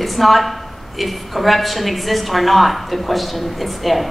It's not if corruption exists or not, the question, it's there.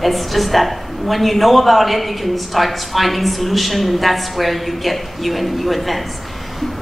It's just that when you know about it, you can start finding solutions, and that's where you get, you and you advance.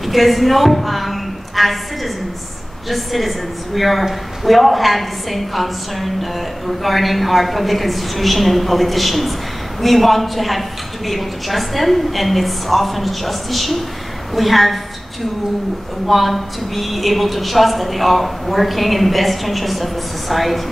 Because, you know, um, as citizens, just citizens, we are, we all have the same concern uh, regarding our public institution and politicians. We want to have to be able to trust them, and it's often a trust issue. We have to want to be able to trust that they are working in the best interest of the society.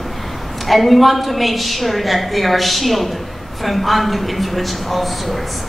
And we want to make sure that they are shielded from undue influence of all sorts.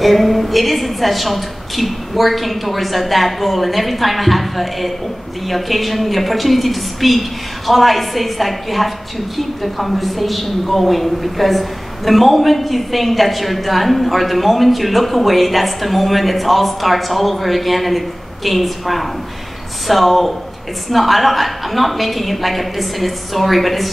And it is essential to keep working towards uh, that goal. And every time I have uh, a, the occasion, the opportunity to speak, all I say is that you have to keep the conversation going because the moment you think that you're done or the moment you look away, that's the moment it all starts all over again and it gains ground. So it's not, I don't, I, am not making it like a pessimist story, but it's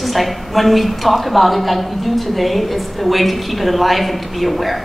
just like when we talk about it like we do today, it's the way to keep it alive and to be aware.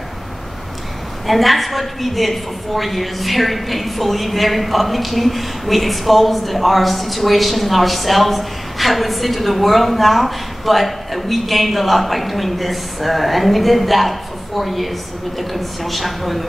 And that's what we did for four years, very painfully, very publicly. We exposed our situation and ourselves, I would say, to the world now, but we gained a lot by doing this. Uh, and we did that for four years with the Commission Charbonneau.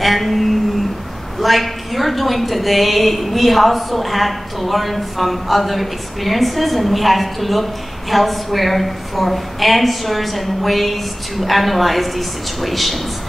And like you're doing today, we also had to learn from other experiences and we have to look elsewhere for answers and ways to analyze these situations.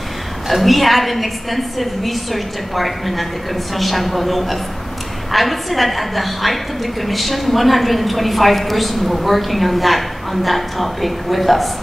Uh, we had an extensive research department at the Commission Charbonneau. Of, I would say that at the height of the commission, 125 persons were working on that, on that topic with us.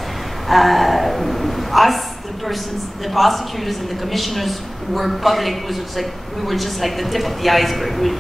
Uh, us, the persons, the prosecutors and the commissioners were public, was like, we were just like the tip of the iceberg. We,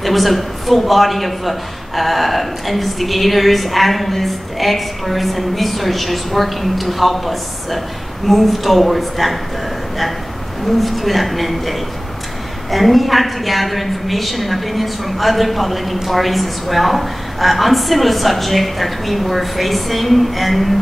there was a full body of uh, uh, investigators, analysts, experts, and researchers working to help us uh, move towards that, uh, that move through that mandate. And we had to gather information and opinions from other public inquiries as well uh, on similar subjects that we were facing and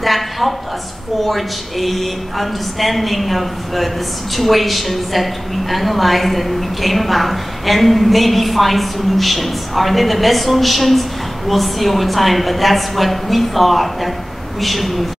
that helped us forge a understanding of uh, the situations that we analyzed and we came about and maybe find solutions. Are they the best solutions? We'll see over time, but that's what we thought that we should move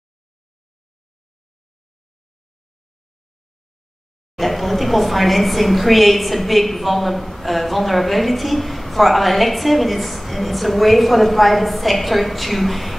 that political financing creates a big vulner, uh, vulnerability for our elective, and it's, and it's a way for the private sector to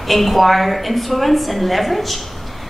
inquire influence and leverage.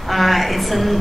Uh, it's an,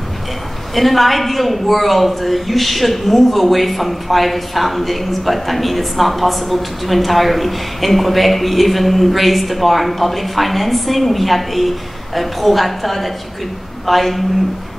in an ideal world, uh, you should move away from private foundings, but I mean, it's not possible to do entirely. In Quebec, we even raised the bar on public financing. We have a, a pro rata that you could by,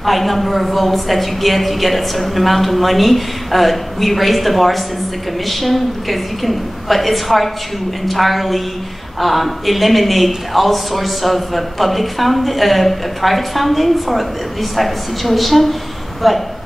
by number of votes that you get, you get a certain amount of money. Uh, we raised the bar since the commission because you can, but it's hard to entirely um, eliminate all sorts of uh, public found, uh, uh private funding for this type of situation. But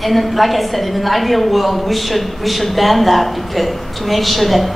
and like I said, in an ideal world, we should we should ban that because to make sure that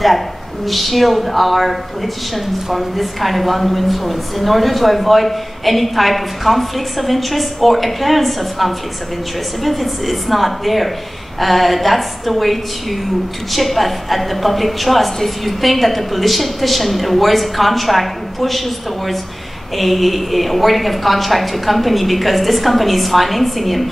that we shield our politicians from this kind of undue influence in order to avoid any type of conflicts of interest or appearance of conflicts of interest, even if it's, it's not there. Uh, that's the way to, to chip at, at the public trust. If you think that the politician awards a contract, pushes towards a, a awarding of contract to a company because this company is financing him,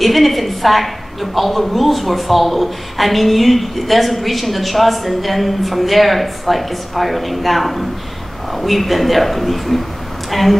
even if in fact the, all the rules were followed. I mean, you, there's a breach in the trust, and then from there, it's like spiraling down. Uh, we've been there, believe me. And,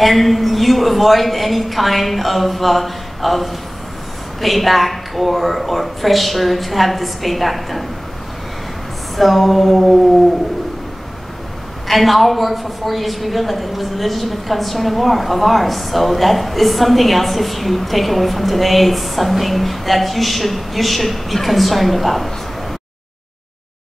and you avoid any kind of, uh, of payback or, or pressure to have this payback done. So and our work for four years revealed that it was a legitimate concern of, our, of ours. So that is something else if you take away from today, it's something that you should, you should be concerned about.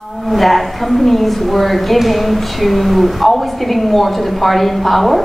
Um, that companies were giving to, always giving more to the party in power,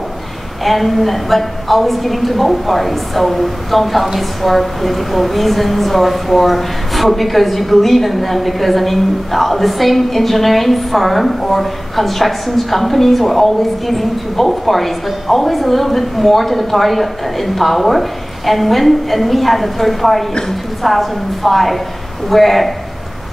and but always giving to both parties. So don't tell me it's for political reasons or for for because you believe in them. Because I mean, uh, the same engineering firm or construction companies were always giving to both parties, but always a little bit more to the party uh, in power. And when and we had a third party in 2005 where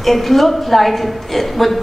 it looked like it, it would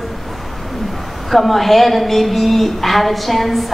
come ahead and maybe have a chance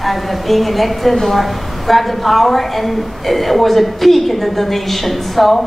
Uh, of being elected or grab the power and it was a peak in the donation. So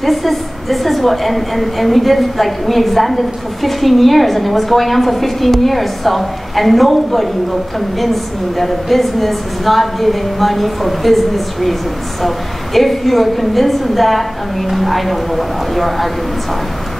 this is this is what and, and, and we did like we examined it for 15 years and it was going on for 15 years. So and nobody will convince me that a business is not giving money for business reasons. So if you are convinced of that i mean i don't know what all your arguments are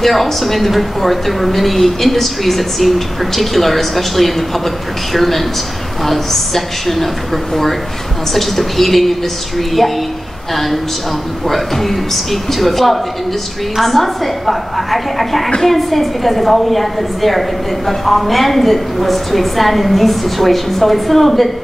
there also in the report, there were many industries that seemed particular, especially in the public procurement uh, section of the report, uh, such as the paving industry. Yeah. And um, or can you speak to a few Well, of the industries? I'm not saying, well, I can't, I can't, I can't say it's because it's all we have that's there, but, but- but our mandate was to examine these situations, so it's a little bit,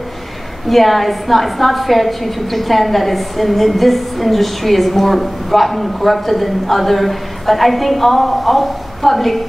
yeah, it's not, it's not fair to, to pretend that it's, in the- this industry is more rotten, and corrupted than other, but I think all, all public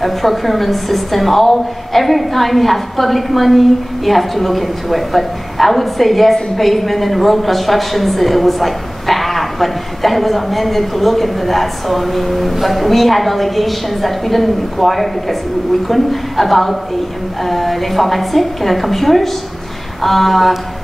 uh, procurement system, all, every time you have public money, you have to look into it, but I would say yes, in pavement and road constructions, it was like bad, but that was amended to look into that, so I mean, but we had allegations that we didn't require because we we couldn't about the, uh, l'informatique, uh, computers, uh,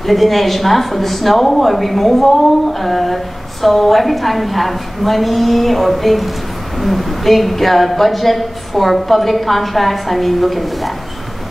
le déneigement for the snow uh, removal, uh, so every time you have money or big, big uh, budget for public contracts, I mean, look into that.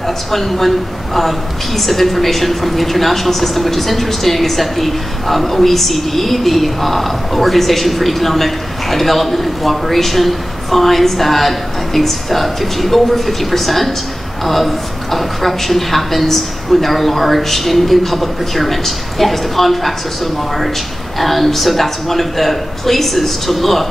That's one, one uh, piece of information from the international system, which is interesting, is that the um, OECD, the uh, Organization for Economic uh, Development and Cooperation, finds that I think uh, 50, over 50% of uh, corruption happens when there are large in, in public procurement Yeah. because the contracts are so large, and so that's one of the places to look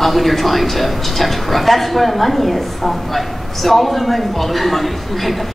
uh, when you're trying to detect corruption. That's where the money is, so. right. So Follow the money. Follow the money. Right.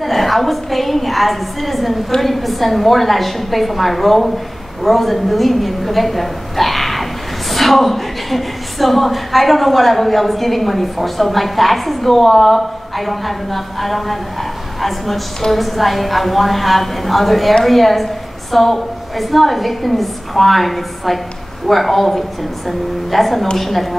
I was paying as a citizen 30% more than I should pay for my road, roads, and believe me, in Quebec, they're bad. So, so I don't know what I was, giving money for. So my taxes go up, I don't have enough, I don't have uh, as much services I, I want to have in other areas. So it's not a victimless crime, it's like we're all victims. And that's a notion that we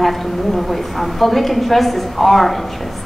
have to move away from. Public interest is our interest.